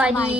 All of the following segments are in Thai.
บายดี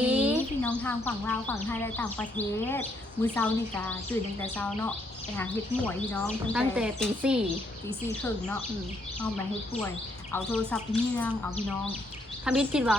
พี่น้องทางฝั่งลาวฝั่งไทยและต่างประเทศ มือเช้านี่กาตื่นตั้งแต่เช้าเนาะไปหาเห็ดหมวยพี่น้องตั้งแต่ตีสี่ตีสี่ครึ่งเนาะอืมเอามาเห็ดป่วย เอาโทรศัพท์เงียงเอาพี่น้องทำพิดคิดว่า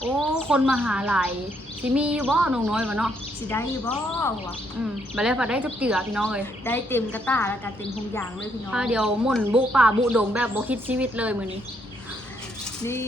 โอ้คนมาหาหลายสิมีอยู่บ่น้องน้อยวะเนาะสิได้อยู่บ่วะอืมมาแล้วพอได้จับเจือพี่น้องเลยได้เต็มกระตาแล้วกันเต็มพงยางเลยพี่น้องถ้าเดียวหม่นบุป่าบุดงแบบบ่คิดชีวิตเลยมื้อนี้ นี่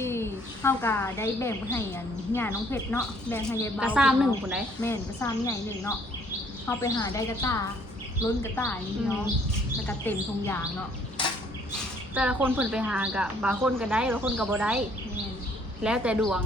เฮากาได้แบ่งไปให้อันญาน้องเพชรเนาะแบ่งให้ยายเบากระซ้ำหนึ่งคนใดแม่นกระซ้ำใหญ่หนึ่งเนาะเฮาไปหาได้กระตาล้นกระตาอย่างนี้พี่น้องอืมแล้วก็เต็มพงยางเนาะแต่ละคนเพิ่นไปหากะบางคนก็ได้บางคนก็บ่ได้ แม่นแล้วแต่ดวง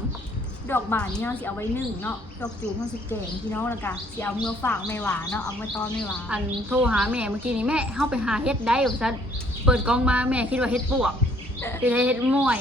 ดอกบานนี่เนาะสิเอาไว้หนึ่งเนาะดอกจูบเฮาสิแกงพี่น้องแล้วก็สิเอาเมื่อฝากแม่หวานเนาะเอามาต้อนแม่หวานอันโทรหาแม่เมื่อกี้นี้แม่เฮาไปหาเฮ็ดได้ว่าซั่นเปิดกล้องมาแม่คิดว่าเฮ็ดปวกสิได้เฮ็ดม่วย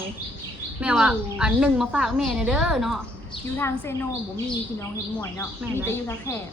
แม่ว่าอันหนึงมาฝากแม่หน่อยเด้อเนาะ อยู่ทางเซโนบ่มีพี่น้องเฮ็ดหมวยเนาะแม่น มีไหมแต่อยู่ทางแคบ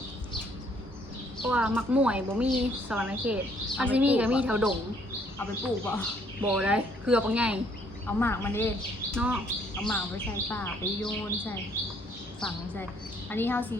เพราะว่ามักม่วยบ่มีสวรรณเขตอันที่มีก็มีแถวดงเอาไปปลูกบ่บ่ได้เครือปังใหญ่เอาหมากมันเด้เนาะเอาหมากไปใส่ป่าไปโยนใส่ฝังใส่ อันนี้เฮาสิ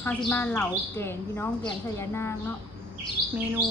เฮาสิมาเหลาแกงพี่น้องแกงไข่ยานางเนาะเมนู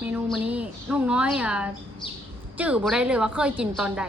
เมนูมื้อนี้น้องน้อยอะจื้อบ่ได้เลยว่าเคยกินตอนใด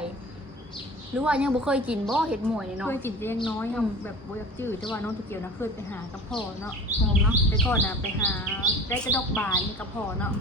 หรือว่ายังบ่เคยกินบ่เฮ็ดหมวยนี่เนาะ เคยกินแต่ยังน้อยอืเฮามแบบบ่อยากจืดแต่ว่าน้องตะเกียวนะเคยไปหากับพ่อเนาะหอมเนาะแต่ก่อนนะไปหาได้กระดอกบานนี่กับพ่อเนาะ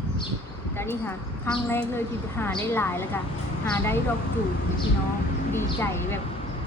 แต่นี่ค่ะครั้งแรกเลยที่หาได้หลายแล้วก็หาได้ดอกจูบพี่น้องดีใจแบบ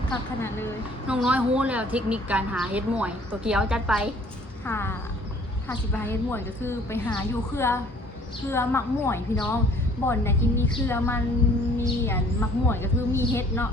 คักขนาดเลย น้องน้อยฮู้แล้วเทคนิคการหาเฮ็ดหมวย ตัวเกียวจัดไป หาหาสิบาเฮ็ดหมวยก็คือไปหาอยู่เครือ เครือหมักหมวยพี่น้องบ่อนไหนที่มีเครือมันมีอันหมักหมวยก็คือมีเฮ็ดเนาะ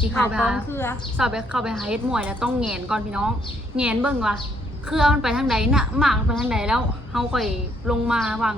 สิเข้าไปกอหางเครือสอบไปเข้าไปหาเฮ็ดหมวยแล้วต้องแหงนก่อนพี่น้องแหงนเบิ่งว่าเครือมันไปทางใดน่ะหมากมันไปทางใดแล้วเฮาค่อยลงมาวาง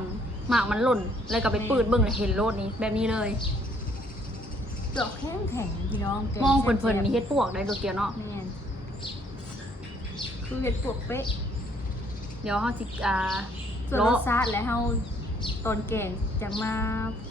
หมากมันหล่นแล้วก็ไปปืดเบิ่งแล้วเห็นโลดนี้แบบนี้เลย ดอกแข็งแข็งพี่น้องแกมองเพิ่นๆนี่เฮ็ดปวกได้ตัวเกียวเนาะแม่นคือเฮ็ดปวกเป๊ะเดี๋ยวเฮาสิอ่าส่วนเลาะรสชาติและเฮา ตอนแก่จะมา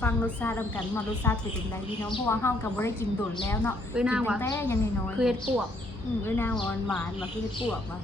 ฟังรสชาตินำกันว่ารสชาติเป็นจังไดพี่น้องเพราะว่าเฮาก็บ่ได้กินโดนแล้วเนาะเอ้ยนางกิวะแต่ยังน้อยๆคือเฮ็ดปวกอืมเอ้ยนางว่าหวานๆว่าคือเฮ็ดปวกว่ะ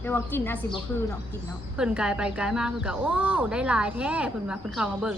แต่ว่ากินอาจสิบ่คือเนาะกินเนาะเพิ่นกลายไปกลายมาคือก็โอ้ได้หลายแท้เพิ่นว่าเพิ่นเข้ามาเบิ่ง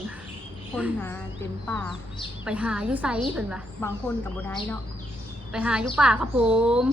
คนหาเต็มป่า ไปหาอยู่ไสเพิ่นว่าบางคนก็บ่ได้เนาะไปหาอยู่ป่าครับผม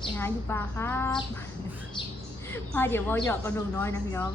ไปหาอยู่ป่าครับพาเดี๋ยวเว้าหยอกกับหนุ่มน้อยนะพี่น้อง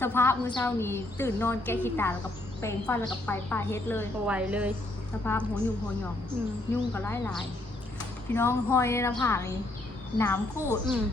สภาพมื้อเช้านี้ตื่นนอนแก้ขี้ตาแล้วก็แปรงฟันแล้วก็ไปป่าเฮ็ดเลยบ่ไหวเลย สภาพหัวยุ่งหัวหยอง อืมยุ่งก็ไล่หลายพี่น้องห้อยในหน้าผากนี่หนามขูดอืม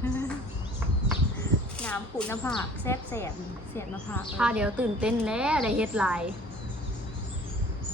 หนามขูดหน้าผากแสบแสบแสบหน้าผากเลยพาเดี๋ยวตื่นเต้นแล้วได้เฮ็ดหลาย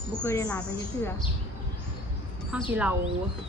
บุเคยได้หลายไปเชื่อเฮาสิเรา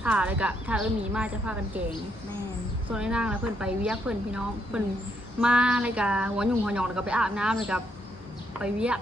ถ่าแล้วก็ถ้าเอิ้นมีมาจะพากันแกง แม่นส่วนไอ้นางแล้วเพิ่นไปเวียกเพิ่นพี่น้องเพิ่นมาแล้วก็หัวหยุ่งหัวหยองแล้วก็ไปอาบน้ำแล้วก็ไปเวียก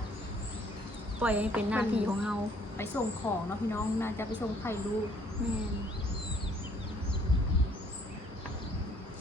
ปล่อยให้เป็นหน้าที่ของเฮาไปส่งของเนาะพี่น้องน่าจะไปส่งไข่ลูก แม่น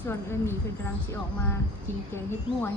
ส่วนเอ้ยหมีเพิ่นกำลังสิออกมากินแกงเฮ็ดมวย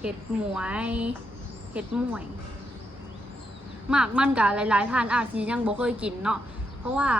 เฮ็ดหมวยเฮ็ดหมวย หมากมันก็หลายๆท่านอาจสิยังบ่เคยกินเนาะเพราะว่า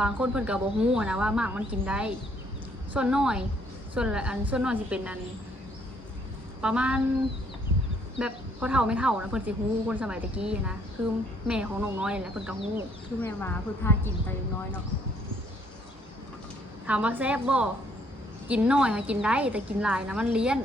บางคนเพิ่นก็บ่ฮู้นะว่าหมากมันกินได้ ส่วนน้อย ส่วนละอันส่วนน้อยสิเป็นอัน ประมาณแบบพอเฒ่าไม่เฒ่านะเพิ่นสิฮู้คนสมัยตะกี้นะคือแม่ของน้องน้อยนี่แหละเพิ่นก็ฮู้คือแม่ว่าเพิ่นพากินแต่ยังน้อยเนาะถามว่าแซ่บบ่กินน้อยค่ะกินได้แต่กินหลายนะมันเลี้ยน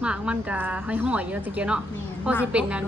หมากมันก็ห้อยๆอยู่แล้วตะเกียเนาะแม่นพอสิเป็นนั่น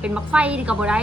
เป็นมักไฟนี่ก็บ่ได้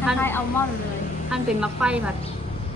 คล้ายๆอัลมอนด์เลยท่านเป็นมักไฟผัด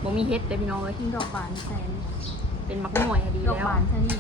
บ่มีเฮ็ดเด้อพี่น้องเอ้ยกินดอกบานแสนเป็นมักหน่วยอะดีดอกแล้วบานแค่นี้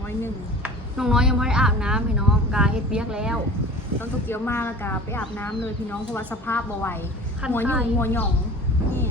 ร้อยหนึ่งน้องน้อยยังบ่ได้อาบน้ำพี่น้องกาเฮ็ดเบียกแล้ว ต้องตกเกียวมาแล้วก็ไปอาบน้ำเลยพี่น้องเพราะว่าสภาพบ่ไหวคันหัวหยุ่คางยหัวหยองนี่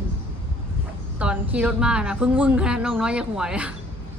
ตอนขี่รถมานะเพิ่งวึ่งขนาดน้องน้อยจากหัวเลย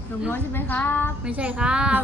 หนุ่มน้อยใช่ไหมครับ ไม่ใช่ครับ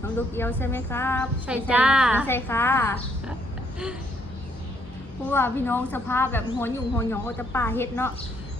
น้องตกเกียวใช่ไหมครับใช่จ้า ไม่ใช่ค่ะเพราะว่าพี่น้องสภาพแบบหัวหยุ่งหัวหยองก็จะป่าเฮ็ดเนาะ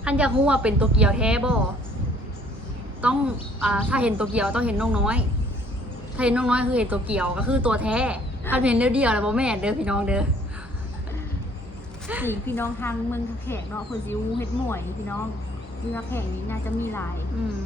ท่านจะรู้ว่าเป็นตัวเกียวแท้บ่ต้องอ่าถ้าเห็นตัวเกียวต้องเห็นน้องน้อย ถ้าเห็นน้องน้อยคือเห็นตัวเกียวก็คือตัวแท้ ถ้าเห็นเดียวเดียวแล้วบ่แม่นเด้อพี่น้องเด้อนี่พี่น้องทางเมืองทับแขกเนาะเพิ่นสิฮู้เฮ็ดหมวยพี่น้อง เมืองทับแขกนี่น่าจะมีหลาย อืม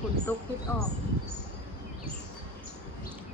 ฝนตกเฮ็ดออก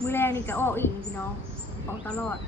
มื้อแรกนี่ก็ออกอีกพี่น้องออกตลอด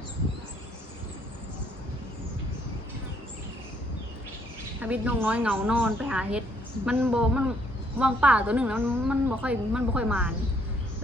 ถ้าบิดน้องน้อยเหงานอนไปหาเฮ็ด มันบ่มันวางป่าตัวหนึงแล้วมันมันบ่ค่อยมันบ่ค่อยมาน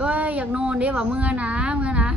ด้วยอยากนอนเด้ว่าเมื่อนะเมื่อนะ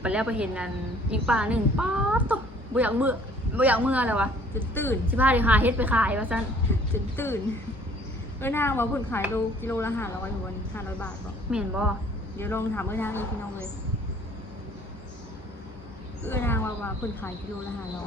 ไปแล้วไปเห็นอันอีกป่าหนึ่งป๊าดตกบ่อยากเมื่อ บ่อยากเมื่อเลยวะจนตื่นสิพาเดี๋ยวหาเฮ็ดไปขายว่าซั่นจนตื่นเอ้ยนางว่าเพิ่นขายโลกิโลละ500หัวา500บาทบ่แม่นบ่เดี๋ยวลองถามเอ้ยนางอีกพี่น้องเลยเอ้ยนางว่าว่าเพิ่นขายกิโลละ500บ่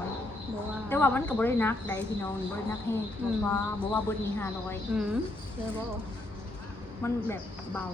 ว่าแต่ว่ามันก็บ่ได้นักใดพี่น้องบ่ได้นักแห้งอืบอมกว่าบอกว่าเบิดนี้500อืมเด้อบ่มันแบบเบา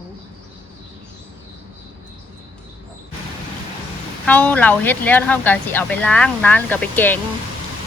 เฮาเราเฮ็ดแล้วเฮาก็สิเอาไปล้างล้างแล้วก็ไปแกง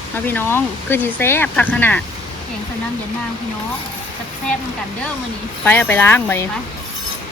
เนาะพี่น้อง คือสิแซ่บคักขนาดแกงใส่น้ำยันนางพี่น้องแซ่บๆเหมือนกันเด้อมื้อนี้ไปเอาไปล้างไปไป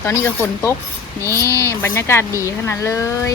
ตอนนี้ก็ฝนตก นี่บรรยากาศดีขนาดเลย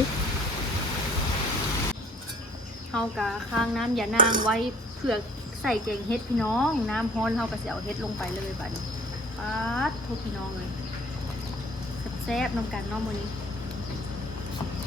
เฮากะค้างน้ำยานางไว้เผื่อใส่แกงเฮ็ดพี่น้อง น้ำร้อนเฮาก็สิเอาเฮ็ดลงไปเลยบัดนี้ป๊าดโทษพี่น้องเลยแซ่บๆนำกันเนาะมื้อนี้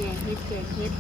แกงเฮ็ดแกงเฮ็ด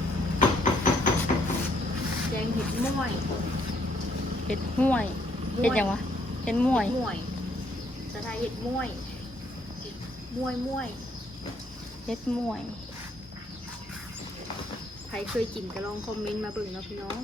แกงเฮ็ดม่วยเห็ดห้วยเห็ดหยังวะเห็ดม่วยม่วยจะทายเฮ็ดม่วยม่วยม่วยเห็ดม่วยใครเคยกินก็ลองคอมเมนต์มาเบิ่งเนาะพี่น้อง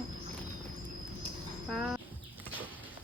ป้า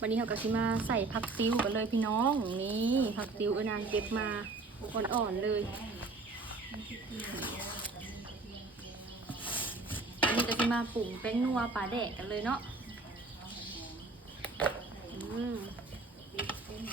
วันนี้เราก็สิมาใส่ผักติ้วกันเลยพี่น้องนี่ผักติ้วเอนางเก็บมาอ่อนๆเลยอันนี้ก็ สิมาปรุงแป้งนัวปลาแดกกันเลยเนาะอืม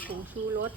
ผงชูรส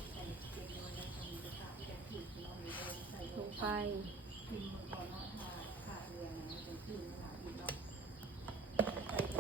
ลงไป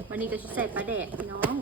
วันนี้ก็สิใส่ปลาแดกพี่น้อง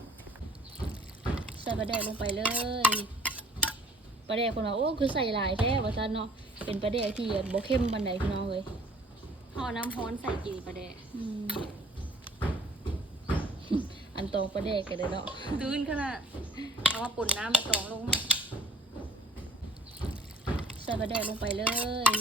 ใส่ปลาแดกลงไปเลยปลาแดกคนว่าโอ้คือใส่หลายแท้ว่าซั่นเนาะเป็นปลาแดกที่บ่เข้มปานใดพี่น้องเลยห่อน้ำฮ้อนใส่กินปลาแดก อืมอันโตปลาแดกกันเลยเนาะตื้นขนาดเอามาป่นน้ำมาตองลงมาใส่ปลาแดกลงไปเลย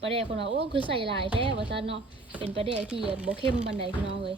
ปลาแดกคนว่าโอ้คือใส่หลายแท้ว่าซั่นเนาะเป็นปลาแดกที่บ่เข้มปานใดพี่น้องเลย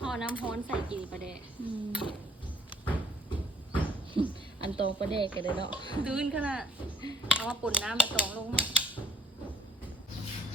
ห่อน้ำฮ้อนใส่กินปลาแดกอืมอันโตปลาแดกกันเลยเนาะตื้นขนาดเอามาป่นน้ำมาตองลงมา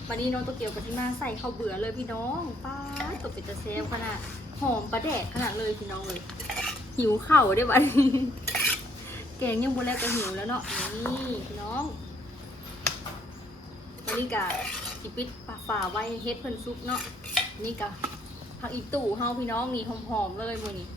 วันนี้น้องตัวเกียวกับที่มาใส่ข้าวเบื่อเลยพี่น้องป้าดตบเป็นตะเซลขนาด หอมปลาแดกขนาดเลยพี่น้องเลย หิวเข่าได้วันนี้แกงยังบนแรกก็หิวแล้วเนาะนี่พี่น้องวันนี้กะสิปิดปลากฝาไว้เฮ็ดเพิ่นซุปเนาะนี่กะผักอีตู่เฮาพี่น้องนี่หอมๆเลยมื้อนี้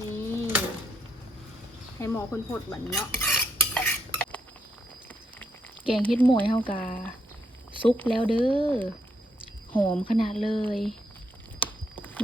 นี่ให้หมอคนพดแบบนี้เนาะแกงเฮ็ดหมวยเฮากา ซุกแล้วเด้อหอมขนาดเลย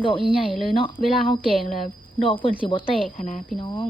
ดอกใหญ่ๆเลยเนาะเวลาเฮาแกงแล้วดอกเพิ่นสิบ่แตกนะพี่น้อง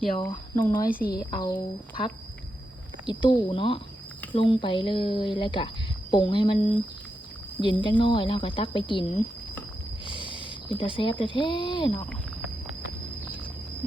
เดี๋ยวน้องน้อยสิเอาพักอีตู้เนาะลงไปเลยแล้วก็ปรุงให้มันเย็นจังน้อยแล้วก็ตักไปกิน เป็นตาแซ่บแท้เนาะ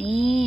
นี่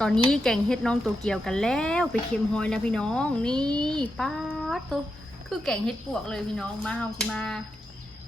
ตอนนี้แกงเฮ็ดน้องตัวเกียวกันแล้วไปเค็มหอยแล้วพี่น้องนี่ป้าดตัวคือแกงเฮ็ดปวกเลยพี่น้องมาเฮาสิมา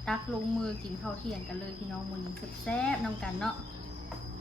ตักลงมือกินข้าวเที่ยงกันเลยพี่น้องมื้อนี้แซ่บๆนํกันเนาะ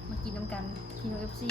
มากินนํกันพี่น้อง FC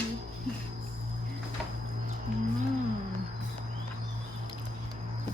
อืม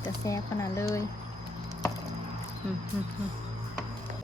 จะแซ่บขนาดเลย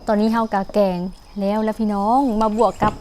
ตอนนี้เฮากะแกงแล้วแล้วพี่น้องมาบวกกับ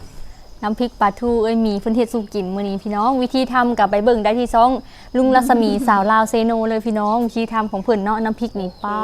น้ำพริกปลาทูเอ้ยมีเพื่อนเทศสู้กินมื่อนี้พี่น้อง วิธีทำกับใบเบิ่งได้ที่ซ่องลุงรัศมีสาวลาวเซโนเลยพี่น้องวิธีทำของเพื่อนเนาะน้ำพริกนี่ป้า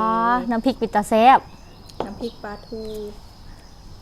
น้ำพริกปิตาแซบน้ำพริกปลาทู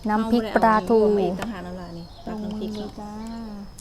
น้ำพริกปลาทูเอเต่างหากนั่นล่ะนี่ตักน้ำพริกนี่จ้า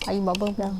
ไอ้บอกเบิ่งเบิ่ง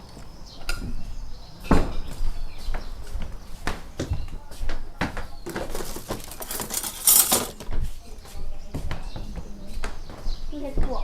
ที่เห็ดปว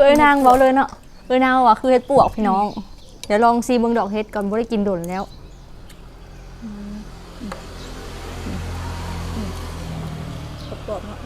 คือเอ้ยนางเว้าเลยเนาะเอ้ยนางว่าคือเฮ็ดปวกพี่น้อง เดี๋ยวลองซีเบิ่งดอกเฮ็ดก่อนบ่ได้กินโดนแล้วกรอบๆเนาะ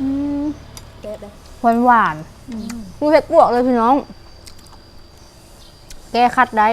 อืมแซ่บเลยหวานหวานๆคือเฮ็ดปวกเลยพี่น้อง แก้คัดได้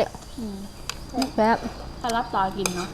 แบบถ้ารับตากินเนาะ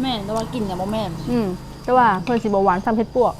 แม่นแต่ว่ากินเนี่ยบ่แม่นอืมแต่ว่าเพิ่นสิบ่หวานซ้ำเฮ็ดปวก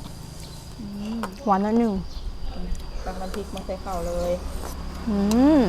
หวานนิดนึง ตักน้ำพริกมาใส่ข้าวเลยอืม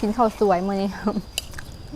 กินข้าวสวยมื้อนี้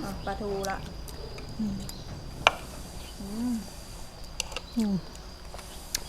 อะปลาทูละ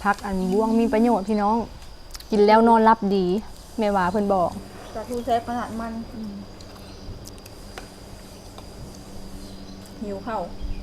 พักอันบ้วงมีประโยชน์พี่น้อง กินแล้วนอนรับดีแม่ว่าเพิ่นบอก ปลาทูแซ่บขนาดมันหิวข้าว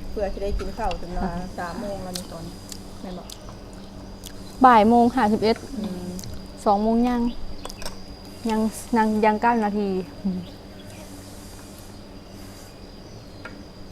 เพื่อจะได้กินข้าวจนมาสามโมงแล้วนี่ตอนแม่นบอกบ่ายโมงห้าสิบเอ็ดอืม สองโมงยังยังยังยังเก้านาที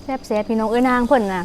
แซ่บแซ่บพี่น้องเอ้ยนางเพิ่นน่ะ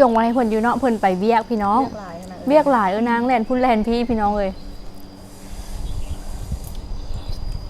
จงไว้ให้เพิ่นอยู่เนาะเพิ่นไปเวียกพี่น้องเรียกหลายขนาดเวียกหลายเอ้ยนางแล่นพุ่นแล่นพี่พี่น้องเลย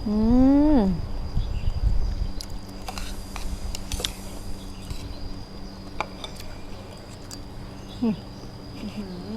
อืมอื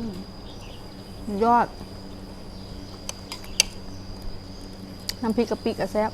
มยอด น้ำพริกกะปิกระแซบ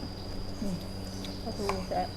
ปลาทูแซ่บ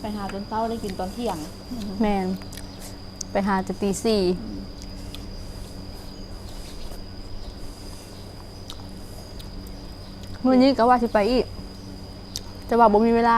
ไปหาจนเช้าได้กินตอนเที่ยง แมน ไปหาจะตีสี่มื่อนี้ก็ว่าสิไปอีก แต่ว่าบ่มีเวลา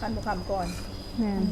ขั้นบุคำก่อนแม่น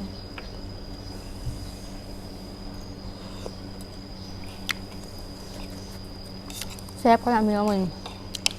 แซ่บขนาดนี้แล้วมึง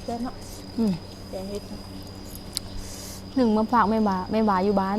แซ่บเนาะอืมแกงเห็ดหนึ่งมาฝากแม่บาแม่บาอยู่บ้าน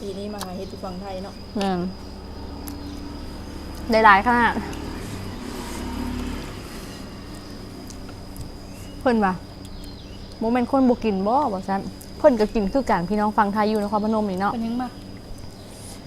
ปีนี้มาหาเห็ดที่ฝั่งไทยเนาะแม่นได้หลายขนาด พิ่นว่าโมเมนต์คนบ่กินบ่บอกฉันเพิ่นก็กินคือกันพี่น้องฟังไทยอยู่นครพนมนี่เนาะเป็นยังมาก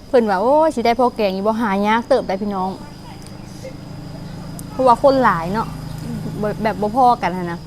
เพิ่นว่าโอ้ยสิได้พอแกงอยู่บ่หายากเติบได้พี่น้อง เพราะว่าคนหลายเนาะบ่แบบบ่พอกันหั้นนะ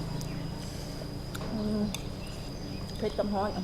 อืมเผ็ดกับฮ้อนอะ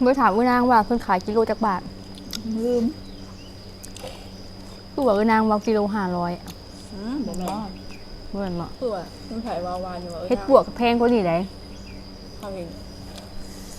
เมื่อถามว่านางว่าเพิ่นขายกิโลจักบาทลืม คือว่าเออนางวากิโล500อืมบอกแล้วเหมือนเนาะคือว่าต้องถ่ายวาวานอยู่ว่าออเฮ็ดปวกแพงกว่านี้ได้เขาเอง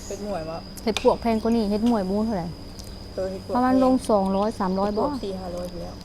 เป็นหน่วยว่เฮ็ดปวกแพงกว่านี้เฮ็ดหมวยบ่เท่าไหร่เออเฮ็ดปวกประมาณลง200 300ร้อยบ่สี่ห้าร้อยแล้ว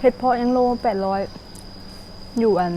เฮ็ดเพาะยังโล800อยู่อัน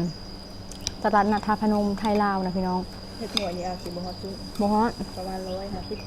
ตลาดนัดทาพนมไทยลาวนะพี่น้อง เฮ็ดหน่วยนี่อาจสิบ่ฮอดซุนบ่ฮอดประมาณร้อยห้าสิบ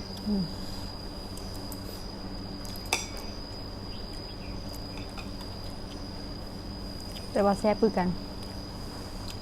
แต่ว่าแซ่บคือกัน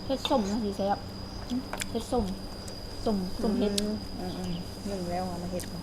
เฮ็ดส้มนะสิแซ่บเฮ็ดส้มส้มส้มเฮ็ดอืมอืมอืมหนึ่งแล้วเอามาเฮ็ดมา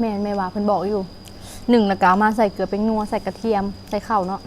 แม่นแม่ว่าเพิ่นบอกอยู่หนึ่งแล้วก็เอามาใส่เกลือเป็นนัวใส่กระเทียมใส่ข้าวเนาะ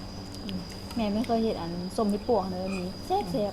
แม่ไม่เคยเฮ็ดอันส้มเฮ็ดปวกเลยมีแซ่บแซ่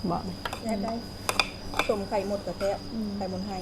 บบอกแซ่บได้ต้มไข่หมดกับแซ่บอืมไข่มดไทย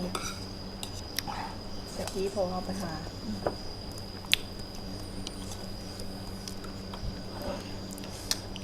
ตะกี้พอเอาไปหา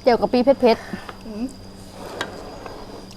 เดี๋ยวกับปีเผ็ดอืม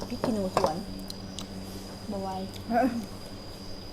พริกขี้หนูสวนบ่ไหว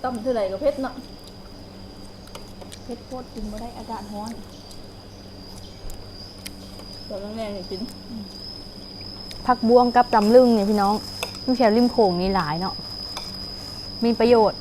ต้มเท่าไหร่ก็เผ็ดเนาะเฮ็ดโคตรกินบ่ได้อากาศร้อนตอนแรกๆเนี่ยกินๆ ผักบวงกับตำลึงเนี่ยพี่น้องมีแถวริมโขงนี่หลายเนาะมีประโยชน์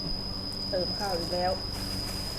เติมข้าวอีกแล้ว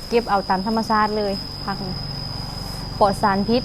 เก็บเอาตามธรรมชาติเลยผักนี่ปลอดสารพิษ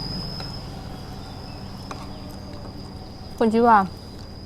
คนชื่อว่า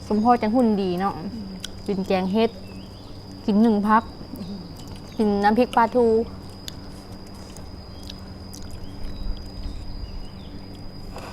สมพอจังหุ่นดีเนาะกินแกงเฮ็ด กินหนึ่งพัก กินน้ำพริกปลาทู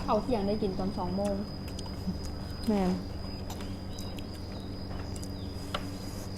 เฮข้าวเที่ยงได้กินตอนสองโมง แม่น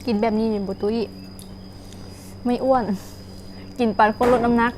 กินแบบนี้นี่บุตุยไม่อ้วน กินปันคนลดน้ำหนัก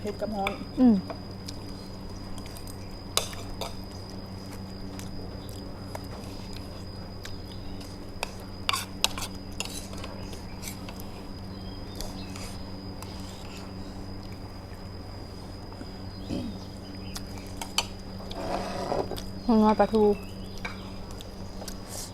เผ็ดกับฮ้อน อืม หัวงอปลาทู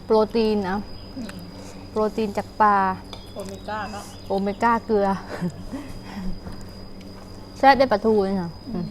โปรตีนนะ โปรตีนจากปลา โอเมก้าเนาะ โอเมก้าเกลือ แซ่บได้ปลาทูเลยนะอืม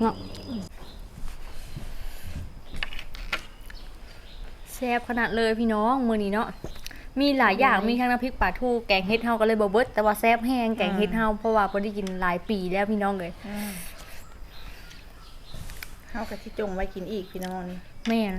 เนาะแซ่บขนาดเลยพี่น้องมือนี้เนาะ มีหลายอย่าง มีทั้งน้ำพริกปลาทู แกงเฮ็ดเฮาก็เลยบ่เบิดแต่ว่าแซ่บแห้งแกงเฮ็ดเฮาเพราะว่าบ่ได้กินหลายปีแล้วพี่น้องเลย เฮากับที่จงไว้กินอีกพี่น้องนี่แม่น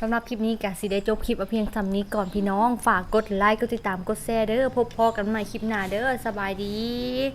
สำหรับคลิปนี้ก็สิได้จบคลิปเอาเพียงสำนี้ก่อนพี่น้องฝากกดไลค์กดติดตามกดแชร์เด้อพบพอกันใหม่คลิปหน้าเด้อสบายดี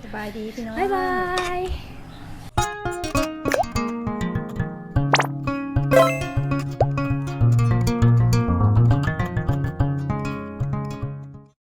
สบายดีพี่น้อง บ๊ายบาย